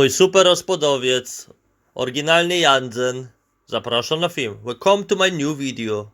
Mój super rozpodowiec, oryginalny Jansen, zapraszam na film. Welcome to my new video.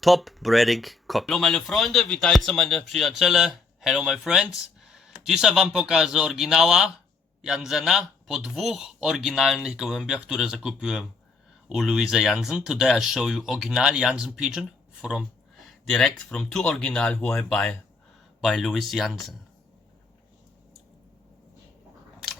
Top breading cock. Hello meine Freunde, witajcie meine przyjaciele. Hello my friends. Dzisiaj wam pokażę oryginała Jansena po dwóch oryginalnych gołębiach, które zakupiłem u Louisa Jansen. Today I show you original Jansen pigeon from direct from two original who I buy by Louis Jansen.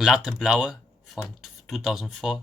Latte blaue von 2004.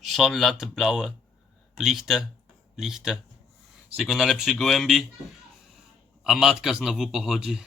Schon latte blaue. Lichte, lichte. Jego najlepszych gołębi. A matka znowu pochodzi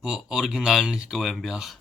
po oryginalnych gołębiach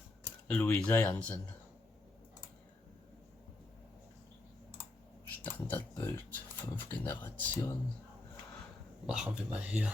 Louisa Jansen. Standardbild, 5 Generationen. Machen wir mal hier.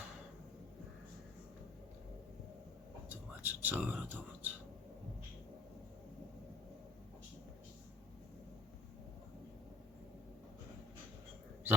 Zobaczcie, cały rodowód.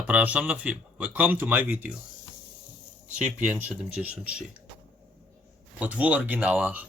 Zapraszam na film. Welcome to my video. 3573. Po dwóch oryginałach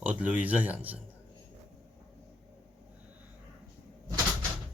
od Louisa Jansen.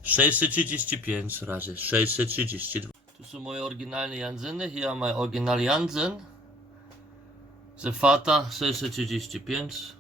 635 razy 632. Tu są moje oryginalne Janseny. Hier my oryginal Jansen. The Vater 635.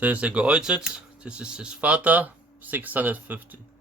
To jest jego ojciec. This is his father. 650.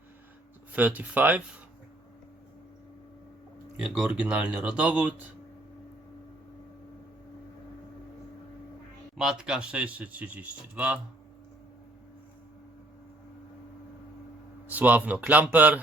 35. Jego oryginalny rodowód. Matka 632. Sławno Klamper.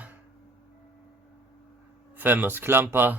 Famous Klamper.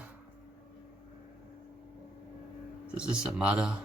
Das ist Amada.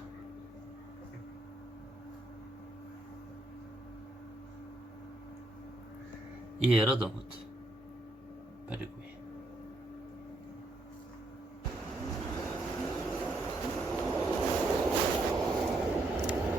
I rodowód. Paraguay.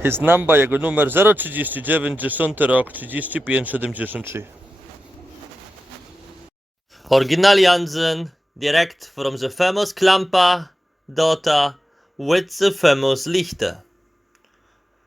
His number, jego numer 039 10 rok 3573. Original Jansen, direct from the famous Klampa daughter with the famous Lichter.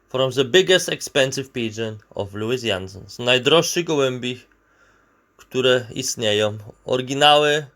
From the biggest expensive pigeon of Louis Jansen. Z najdroższych gołębi, które istnieją. Oryginały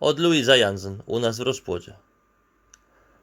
od Louisa Jansen u nas w rozpłodzie.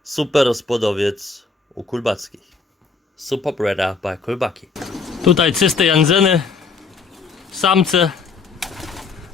Super rozpłodowiec u Kulbackich. Super Breda by Kulbaki. Tutaj czyste Janseny, samce.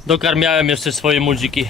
Dokarmiałem jeszcze swoje młodziki.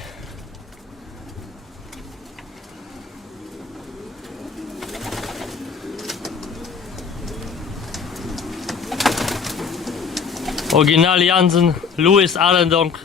Original Jansen, Louis Arendonk,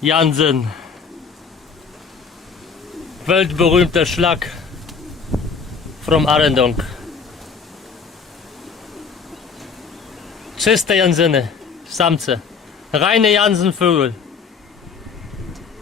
Jansen. Weltberühmter Schlag from Arendonk. Czyste Janseny, Samce. Reine Jansenvögel.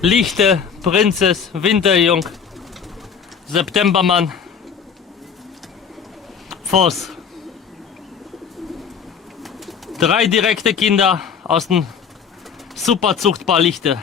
Lichte, Prinzess, Winterjung, Septembermann, Voss. Drei direkte Kinder aus dem Superzuchtpaar Lichte.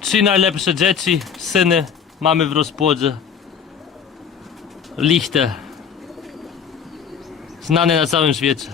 Trzy najlepsze dzieci, syny mamy w rozpłodzie. Lichte. Znane na całym świecie.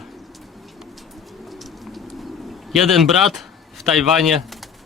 Jeden brat w Tajwanie,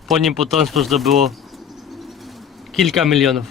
po nim potomstwo zdobyło kilka milionów.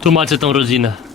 Tu macie tą rodzinę.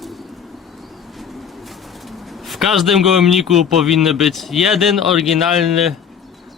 Każdym gołębniku powinny być jeden oryginalny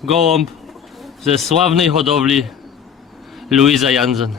gołąb ze sławnej hodowli Louisa Jansen.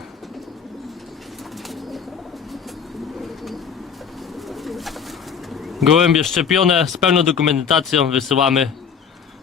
Gołębie szczepione z pełną dokumentacją wysyłamy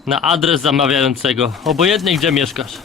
na adres zamawiającego, obojętnie gdzie mieszkasz.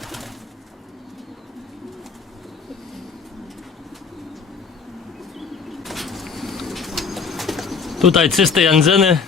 Tutaj czyste Janseny,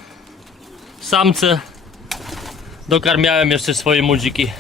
samce. Dokarmiałem jeszcze swoje młodziki.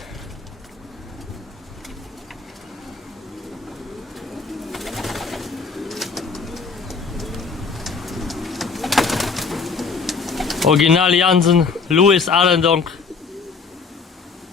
Original Jansen, Louis Arendonk,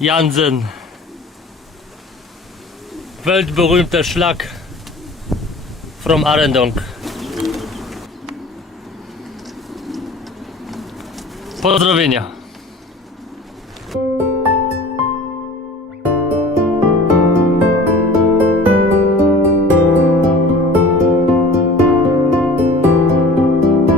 Jansen. Weltberühmter Schlag from Arendonk. Pozdrowienia.